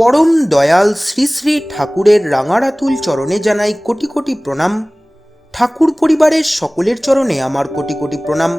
পরম দয়াল শ্রী শ্রী ঠাকুরের রাঙারাতুল চরণে জানাই কোটি কোটি প্রণাম। ঠাকুর পরিবারের সকলের চরণে আমার কোটি কোটি প্রণাম।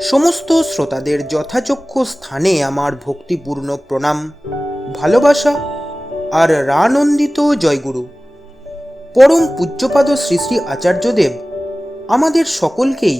সমস্ত শ্রোতাদের যথাযোগ্য স্থানে আমার ভক্তিপূর্ণ প্রণাম। ভালোবাসা আর রানন্দিত জয়গুরু। পরম পূজ্যপাদ শ্রী শ্রী আচার্যদেব আমাদের সকলকেই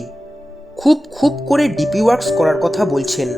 খুব খুব করে ডিপি ওয়ার্কস করার কথা বলছেন।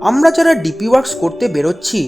আমরা যারা ডিপি ওয়ার্কস করতে বেরোচ্ছি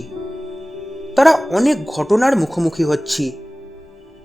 তারা অনেক ঘটনার মুখোমুখি হচ্ছি।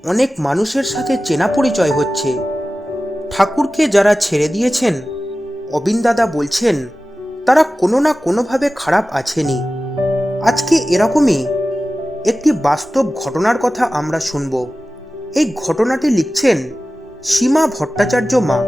অনেক মানুষের সাথে চেনা পরিচয় হচ্ছে। ঠাকুরকে যারা ছেড়ে দিয়েছেন, অবিন দাদা বলছেন, তারা কোনো না কোনোভাবে খারাপ আছেনি আজকে এরকমই একটি বাস্তব ঘটনার কথা আমরা শুনব। এই ঘটনাটি লিখছেন সীমা ভট্টাচার্য মা।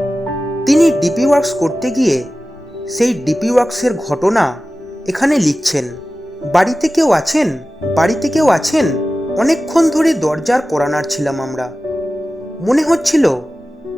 তিনি ডিপি ওয়ার্কস করতে গিয়ে সেই ডিপি ওয়ার্কসের ঘটনা এখানে লিখছেন। বাড়িতে কেউ আছেন? বাড়িতে কেউ আছেন? অনেকক্ষণ ধরে দরজার করানার ছিলাম আমরা। মনে হচ্ছিল,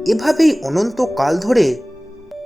এভাবেই অনন্ত কাল ধরে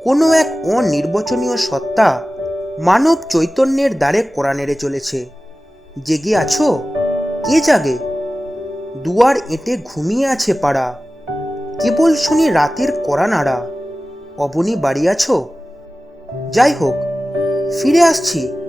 কোনো এক অনির্বচনীয় সত্তা মানব চৈতন্যের দ্বারে কড়া নেড়ে চলেছে। জেগে আছো? কে জাগে? দুয়ার এঁটে ঘুমিয়ে আছে পাড়া। কেবল শুনি রাতের কড়া নাড়া অবনী বাড়ি আছো? যাই হোক, ফিরে আসছি।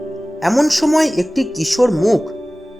এমন সময় একটি কিশোর মুখ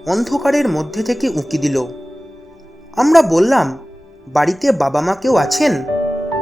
অন্ধকারের মধ্যে থেকে উঁকি দিল। আমরা বললাম, বাড়িতে বাবা মা কেউ আছেন?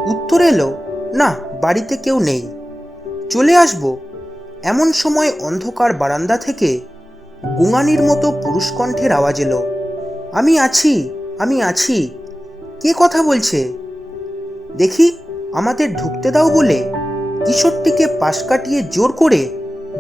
উত্তর এলো, না, বাড়িতে কেউ নেই। চলে আসব। এমন সময় অন্ধকার বারান্দা থেকে গুঙানির মতো পুরুষকণ্ঠের আওয়াজ এলো, আমি আছি আমি আছি। কে কথা বলছে? দেখি, আমাদের ঢুকতে দাও বলে কিশোরটিকে পাশ কাটিয়ে জোর করে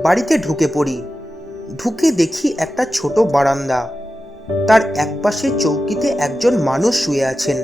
বাড়িতে ঢুকে পড়ি। ঢুকে দেখি একটা ছোট বারান্দা। তার একপাশে চৌকিতে একজন মানুষ শুয়ে আছেন।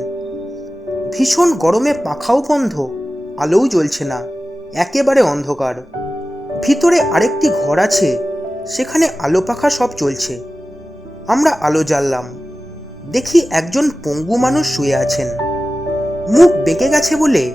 ভীষণ গরমে পাখাও বন্ধ, আলোও জ্বলছে না, একেবারে অন্ধকার। ভিতরে আরেকটি ঘর আছে, সেখানে আলো পাখা সব চলছে। আমরা আলো জ্বাললাম, দেখি একজন পঙ্গু মানুষ শুয়ে আছেন। মুখ বেঁকে গেছে বলে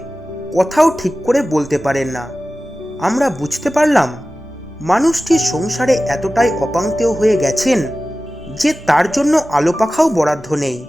কথাও ঠিক করে বলতে পারেন না। আমরা বুঝতে পারলাম মানুষটি সংসারে এতটাই অপাঙ্ক্তেয় হয়ে গেছেন যে তার জন্য আলো পাখাও বরাদ্দ নেই।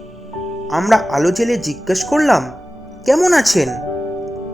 আমরা আলো জেলে জিজ্ঞেস করলাম, কেমন আছেন?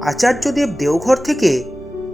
আচার্যদেব দেওঘর থেকে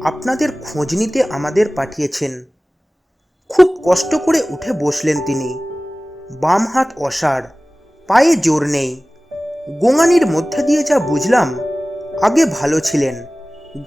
আপনাদের খোঁজ নিতে আমাদের পাঠিয়েছেন। খুব কষ্ট করে উঠে বসলেন তিনি। বাম হাত অসাড় পায়ে জোর নেই। গোঙানির মধ্যে দিয়ে যা বুঝলাম, আগে ভালো ছিলেন,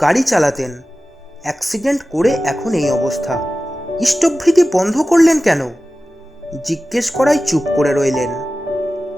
গাড়ি চালাতেন। অ্যাক্সিডেন্ট করে এখন এই অবস্থা। ইষ্টভৃতি বন্ধ করলেন কেন? জিজ্ঞেস করাই চুপ করে রইলেন।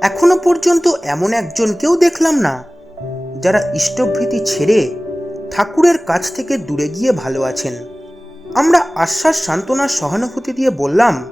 এখনও পর্যন্ত এমন একজনকেও দেখলাম না, যারা ইষ্টভৃতি ছেড়ে ঠাকুরের কাছ থেকে দূরে গিয়ে ভালো আছেন। আমরা আশ্বাস সান্ত্বনা সহানুভূতি দিয়ে বললাম,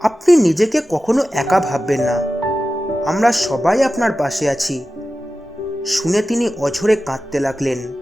আপনি নিজেকে কখনো একা ভাববেন না। আমরা সবাই আপনার পাশে আছি। শুনে তিনি অঝরে কাঁদতে লাগলেন।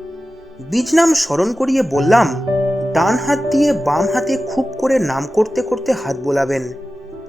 বীজনাম স্মরণ করিয়ে বললাম, ডান হাত দিয়ে বাম হাতে খুব করে নাম করতে করতে হাত বোলাবেন।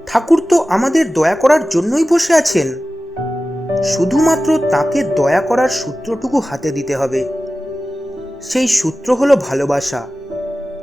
ঠাকুর তো আমাদের দয়া করার জন্যই বসে আছেন। শুধুমাত্র তাকে দয়া করার সূত্রটুকু হাতে দিতে হবে। সেই সূত্র হলো ভালোবাসা।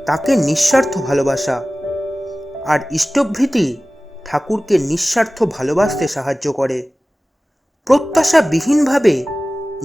তাকে নিঃস্বার্থ ভালোবাসা। আর ইষ্টভৃতি ঠাকুরকে নিঃস্বার্থ ভালোবাসতে সাহায্য করে। প্রত্যাশাবিহীনভাবে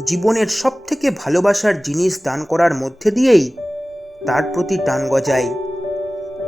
জীবনের সবথেকে ভালোবাসার জিনিস দান করার মধ্যে দিয়েই তার প্রতি টান গজায়।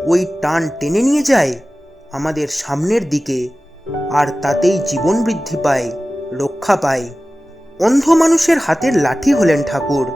ওই টান টেনে নিয়ে যায় আমাদের সামনের দিকে, আর তাতেই জীবন বৃদ্ধি পায়, রক্ষা পায়। অন্ধ মানুষের হাতের লাঠি হলেন ঠাকুর।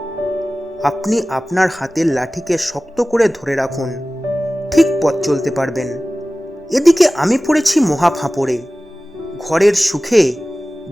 আপনি আপনার হাতের লাঠিকে শক্ত করে ধরে রাখুন, ঠিক পথ চলতে পারবেন। এদিকে আমি পড়েছি মহা ফাঁপড়ে। ঘরের সুখে,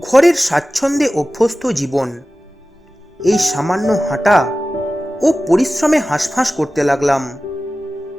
ঘরের স্বাচ্ছন্দ্যে অভ্যস্ত জীবন। এই সামান্য হাঁটা ও পরিশ্রমে হাঁসফাঁস করতে লাগলাম।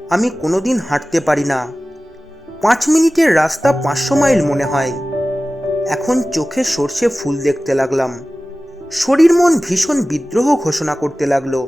আমি কোনোদিন হাঁটতে পারি না। পাঁচ মিনিটের রাস্তা পাঁচশো মাইল মনে হয়। এখন চোখে সর্ষে ফুল দেখতে লাগলাম। শরীর মন ভীষণ বিদ্রোহ ঘোষণা করতে লাগল।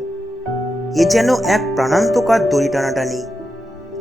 এ যেন এক প্রাণান্তকার দড়ি টানাটানি।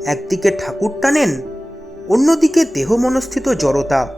একদিকে ঠাকুর টানেন, অন্যদিকে দেহ মনস্থিত জড়তা।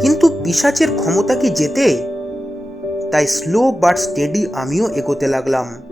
কিন্তু পিসাচের ক্ষমতা কি যেতে? তাই স্লো বাট স্টেডি আমিও এগোতে লাগলাম।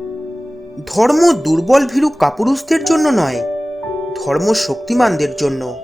ধর্ম দুর্বল ভীরু কাপুরুষদের জন্য নয়, ধর্ম শক্তিমানদের জন্য।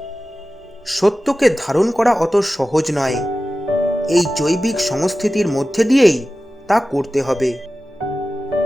সত্যকে ধারণ করা অত সহজ নয়। এই জৈবিক সংস্থিতির মধ্যে দিয়েই তা করতে হবে।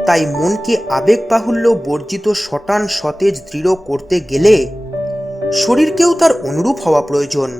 তাই মনকে আবেগ বাহুল্য বর্জিত শটান সতেজ দৃঢ় করতে গেলে শরীরকেও তার অনুরূপ হওয়া প্রয়োজন।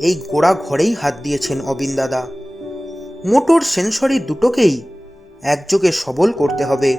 এই গোড়া ঘরেই হাত দিয়েছেন অবিন দাদা। মোটর সেন্সরি দুটোকেই একযোগে সবল করতে হবে।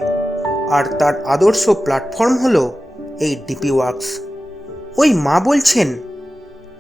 আর তার আদর্শ প্ল্যাটফর্ম হলো এই ডিপি ওয়ার্কস। ওই মা বলছেন,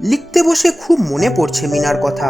লিখতে বসে খুব মনে পড়ছে মিনার কথা।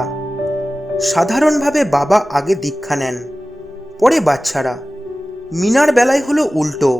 সাধারণভাবে বাবা আগে দীক্ষা নেন, পরে বাচ্চারা। মিনার বেলায় হলো উল্টো।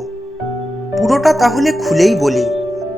পুরোটা তাহলে খুলেই বলি।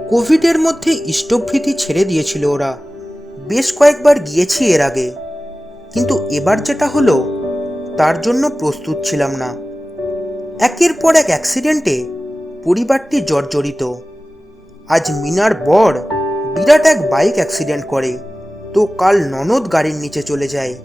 কোভিডের মধ্যে ইষ্টভৃতি ছেড়ে দিয়েছিল ওরা। বেশ কয়েকবার গিয়েছি এর আগে। কিন্তু এবার যেটা হলো, তার জন্য প্রস্তুত ছিলাম না। একের পর এক অ্যাক্সিডেন্টে পরিবারটি জর্জরিত। আজ মিনার বর বিরাট এক বাইক অ্যাক্সিডেন্ট করে, তো কাল ননদ গাড়ির নিচে চলে যায়।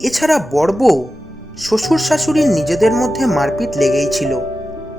এছাড়া বড়বউ শ্বশুর শাশুড়ির নিজেদের মধ্যে মারপিট লেগেই ছিল।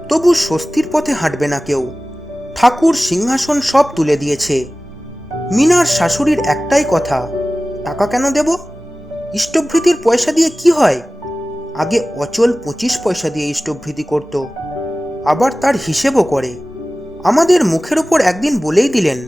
তবু স্বস্তির পথে হাঁটবে না কেউ। ঠাকুর সিংহাসন সব তুলে দিয়েছে। মিনার শাশুড়ির একটাই কথা, টাকা কেন দেব? ইষ্টভৃতির পয়সা দিয়ে কি হয়? আগে অচল পঁচিশ পয়সা দিয়ে ইষ্টভৃতি করত, আবার তার হিসেবও করে। আমাদের মুখের ওপর একদিন বলেই দিলেন,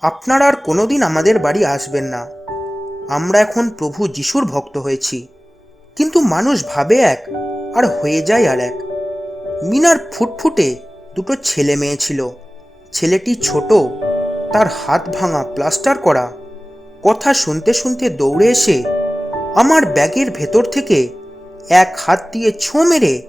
আপনারা আর কোনোদিন আমাদের বাড়ি আসবেন না। আমরা এখন প্রভু যিশুর ভক্ত হয়েছি। কিন্তু মানুষ ভাবে এক, আর হয়ে যায় আর এক। মিনার ফুটফুটে দুটো ছেলে মেয়ে ছিল। ছেলেটি ছোট, তার হাত ভাঙা প্লাস্টার করা। কথা শুনতে শুনতে দৌড়ে এসে আমার ব্যাগের ভেতর থেকে এক হাত দিয়ে ছোঁ মেরে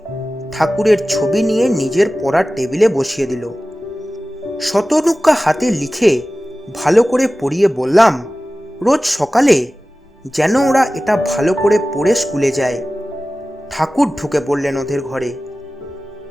ঠাকুরের ছবি নিয়ে নিজের পড়ার টেবিলে বসিয়ে দিল। শতনুক্কা হাতে লিখে ভালো করে পড়িয়ে বললাম, রোজ সকালে যেন ওরা এটা ভালো করে পড়ে স্কুলে যায়। ঠাকুর ঢুকে পড়লেন ওদের ঘরে।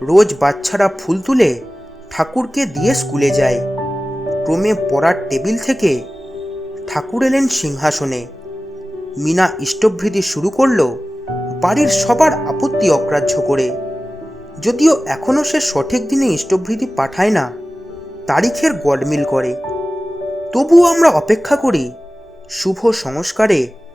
রোজ বাচ্চারা ফুল তুলে ঠাকুরকে দিয়ে স্কুলে যায়। ক্রমে পড়ার টেবিল থেকে ঠাকুর এলেন সিংহাসনে। মিনা ইষ্টভৃতি শুরু করল বাড়ির সবার আপত্তি অগ্রাহ্য করে। যদিও এখনও সে সঠিক দিনে ইষ্টভৃতি পাঠায় না, তারিখের গডমিল করে। তবুও আমরা অপেক্ষা করি, শুভ সংস্কারে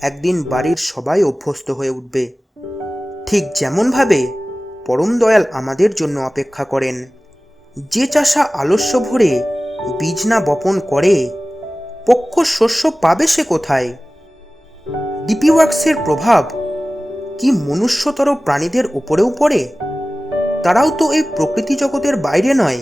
একদিন বাড়ির সবাই অভ্যস্ত হয়ে উঠবে। ঠিক যেমনভাবে পরম দয়াল আমাদের জন্য অপেক্ষা করেন। যে চাষা আলস্য ভরে বীজ না বপন করে, পক্ষ শস্য পাবে সে কোথায়? ডিপি ওয়ার্কসের প্রভাব কি মনুষ্যতর প্রাণীদের উপরেও পড়ে? তারাও তো এই প্রকৃতি জগতের বাইরে নয়।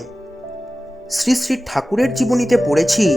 শ্রী শ্রী ঠাকুরের জীবনীতে পড়েছি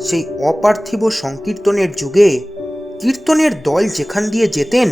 সেই অপার্থিব সংকীর্তনের যুগে কীর্তনের দল যেখান দিয়ে যেতেন,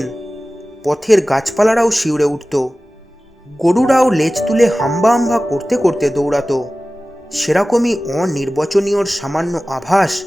পথের গাছপালারাও শিউরে উঠত, গরুরাও লেজ তুলে হাম্বা হাম্বা করতে করতে দৌড়াতো। সেরকমই অনির্বচনীয়র সামান্য আভাস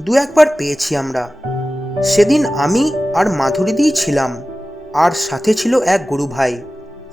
দু একবার পেয়েছি আমরা। সেদিন আমি আর মাধুরীদিই ছিলাম, আর সাথে ছিল এক গরু ভাই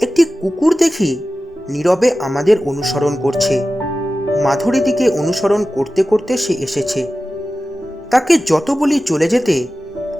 একটি কুকুর দেখি নীরবে আমাদের অনুসরণ করছে। মাধুরীদিকে অনুসরণ করতে করতে সে এসেছে। তাকে যত বলি চলে যেতে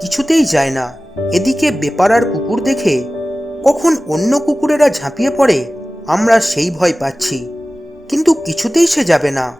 কিছুতেই যায় না। এদিকে বেপারার কুকুর দেখে কখন অন্য কুকুরেরা ঝাঁপিয়ে পড়ে, আমরা সেই ভয় পাচ্ছি। কিন্তু কিছুতেই সে যাবে না।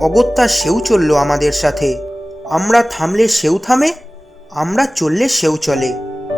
অগত্যা সেও চলল আমাদের সাথে। আমরা থামলে সেও থামে আমরা চললে সেও চলে।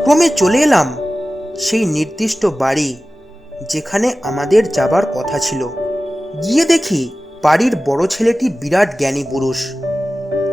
ক্রমে চলে এলাম। সেই নির্দিষ্ট বাড়ি যেখানে আমাদের যাবার কথা ছিল। গিয়ে দেখি বাড়ির বড় ছেলেটি বিরাট জ্ঞানী পুরুষ।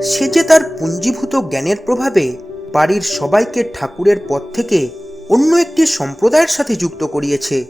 সে যে তার পুঞ্জীভূত জ্ঞানের প্রভাবে বাড়ির সবাইকে ঠাকুরের পথ থেকে অন্য একটি সম্প্রদায়ের সাথে যুক্ত করিয়েছে।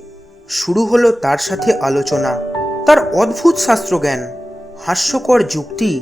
শুরু হলো তার সাথে আলোচনা। তার অদ্ভুত শাস্ত্রজ্ঞান, হাস্যকর যুক্তি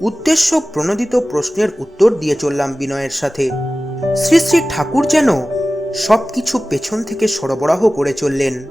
উদ্দেশ্য প্রণোদিত প্রশ্নের উত্তর দিয়ে চললাম বিনয়ের সাথে। শ্রী শ্রী ঠাকুর যেন সব কিছু পেছন থেকে সরবরাহ করে চললেন।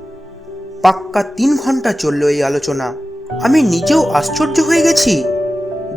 পাক্কা তিন ঘণ্টা চলল এই আলোচনা। আমি নিজেও আশ্চর্য হয়ে গেছি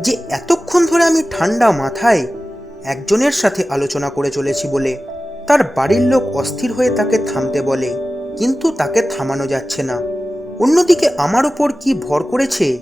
যে এতক্ষণ ধরে আমি ঠান্ডা মাথায় একজনের সাথে আলোচনা করে চলেছি বলে। তার বাড়ির লোক অস্থির হয়ে তাকে থামতে বলে, কিন্তু তাকে থামানো যাচ্ছে না। অন্যদিকে আমার ওপর কি ভর করেছে,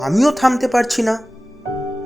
আমিও থামতে পারছি না।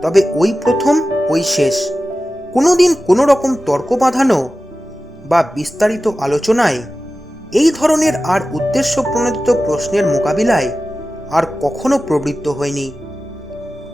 তবে ওই প্রথম, ওই শেষ। কোনোদিন কোনো রকম তর্ক বাঁধানো বা বিস্তারিত আলোচনায় এই ধরনের আর উদ্দেশ্য প্রণোদিত প্রশ্নের মোকাবিলায় আর কখনো প্রবৃত্ত হয়নি।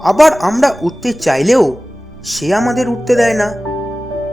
আবার আমরা উঠতে চাইলেও সে আমাদের উঠতে দেয় না।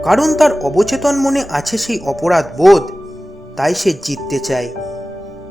কারণ তার অবচেতন মনে আছে সেই অপরাধ বোধ তাই সে জিততে চায়।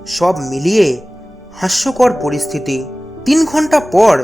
সব মিলিয়ে হাস্যকর পরিস্থিতি। তিন ঘণ্টা পর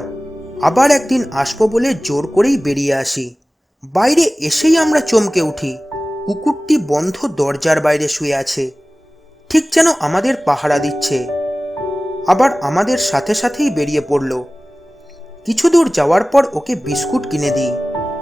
আবার একদিন আসব বলে জোর করেই বেরিয়ে আসি। বাইরে এসেই আমরা চমকে উঠি। কুকুরটি বন্ধ দরজার বাইরে শুয়ে আছে। ঠিক যেন আমাদের পাহারা দিচ্ছে। আবার আমাদের সাথে সাথেই বেরিয়ে পড়ল। কিছু দূর যাওয়ার পর ওকে বিস্কুট কিনে দিই।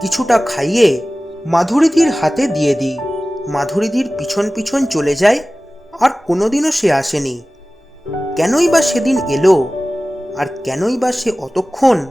কিছুটা খাইয়ে মাধুরীদির হাতে দিয়ে দিই। মাধুরীদির পিছন পিছন চলে যায়, আর কোনোদিনও সে আসেনি। কেনই বা সেদিন এলো, আর কেনই বা সে অতক্ষণ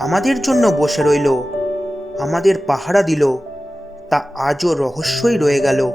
আমাদের জন্য বসে রইল। আমাদের পাহারা দিল। তা আজও রহস্যই রয়ে গেল।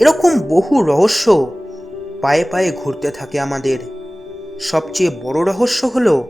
এরকম বহু রহস্য পায়ে পায়ে ঘুরতে থাকে আমাদের। সবচেয়ে বড় রহস্য হলো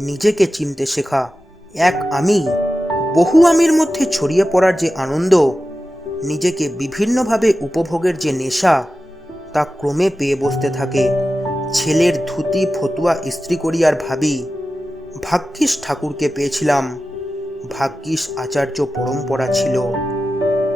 নিজেকে চিনতে শেখা। এক আমি, বহু আমির মধ্যে ছড়িয়ে পড়ার যে আনন্দ, নিজেকে বিভিন্নভাবে উপভোগের যে নেশা, তা ক্রমে পেয়ে বসতে থাকে। ছেলের ধুতি, ফতুয়া, ইস্ত্রি করি আর ভাবি ভাগ্যিস ঠাকুরকে পেয়েছিলাম। ভাগ্যিস আচার্য পরম্পরা ছিল।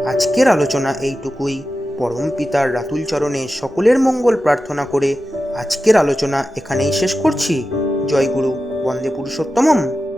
আজকের আলোচনা এইটুকুই। পরম পিতার রাতুল চরণে সকলের মঙ্গল প্রার্থনা করে আজকের আলোচনা এখানেই শেষ করছি। জয়গুরু, বন্দে পুরুষোত্তমম।